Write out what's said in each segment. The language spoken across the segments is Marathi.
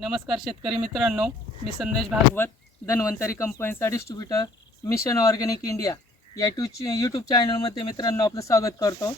नमस्कार शेतकरी मित्रांनो मी संदेश भागवत धन्वंतरी कंपनीचा डिस्ट्रीब्युटर मिशन ऑर्गॅनिक इंडिया या टू यूट्यूब चॅनलमध्ये मित्रांनो आपलं स्वागत करतो.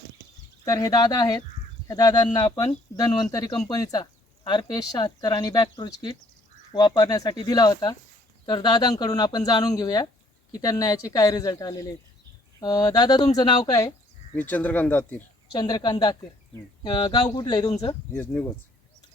तर हे दादा आहेत. ह्या दादांना आपण धन्वंतरी कंपनीचा आर पी एस शहात्तर आणि बॅकट्रोज किट वापरण्यासाठी दिला होता. तर दादांकडून आपण जाणून घेऊया की त्यांना याचे काय रिझल्ट आलेले आहेत. दादा तुमचं नाव काय आहे? मी चंद्रकांत दातीर. चंद्रकांत दातीर. गाव कुठलं आहे तुमचं? निघोच.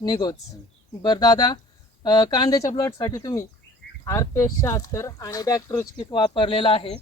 निघोच. बरं दादा अं, कांद्याच्या प्लॉटसाठी तुम्ही आर पी एस शहात्तर आणि बॅक्ट्रोज किट वापरलेला आहे.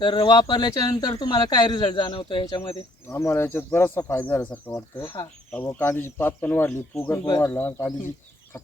तर वापरल्याच्या नंतर तुम्हाला काय रिझल्ट जाणवतो ह्याच्यामध्ये? आम्हाला याच्यात बराचसा फायदा झाल्यासारखं वाटतं हा. कांद्याची पात पण वाढली फुगर पण बरं. वाढला कांद्याची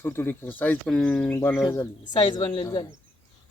थोडी थोडी साईज पण बनवायला झाली. साईज बनलेली झाली.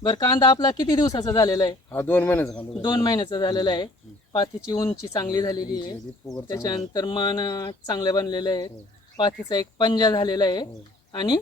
बरं कांदा आपला किती दिवसाचा झालेला आहे? हा दोन महिन्याचा कांदा झाला. दोन महिन्याचा झालेला आहे. पाथीची उंची चांगली झालेली आहे. त्याची फुगर चांगली. त्याच्यानंतर मान चांगले बनलेले आहेत. हो. पाथीचा एक पंजा झालेला आहे. हो. आणि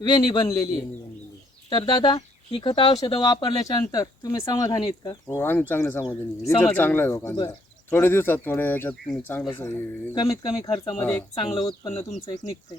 वेणी बनलेली आहे. तर दादा ही खतं औषधं वापरल्याच्या नंतर तुम्ही समाधानी आहेत का? हो आम्ही चांगले समाधानी रिझल्ट समाधानी. चांगला आहे हो थोड्या दिवसात याच्यात चांगलाच आहे. कमीत कमी खर्चामध्ये एक चांगलं उत्पन्न तुमचं एक निघतंय.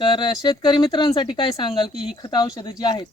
तर शेतकरी मित्रांसाठी काय सांगाल की ही खत औषधं जी आहेत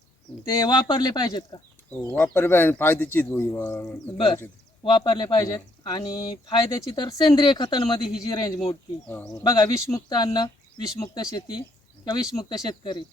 ते वापरले पाहिजेत का? हो वापर बी आहे आणि फायद्याची आहेत वा- बर. औषधं. वापरले पाहिजेत. आणि फायद्याची तर सेंद्रिय खतांमध्ये ही जी रेंज मोडती. हा, बरोबर. बघा विषमुक्त अन्न विषमुक्त शेती किंवा विषमुक्त शेतकरी.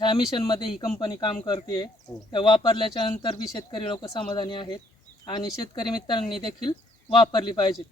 ह्या मिशनमध्ये ही कंपनी काम करते हो. त्या वापरल्याच्या नंतर बी शेतकरी लोक समाधानी आहेत. आणि शेतकरी मित्रांनी देखील वापरली पाहिजे.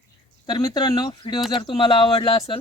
तर मित्रांनो व्हिडिओ जर तुम्हाला आवडला असेल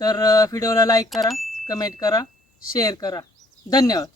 तर व्हिडिओला लाईक करा कमेंट करा शेअर करा. धन्यवाद.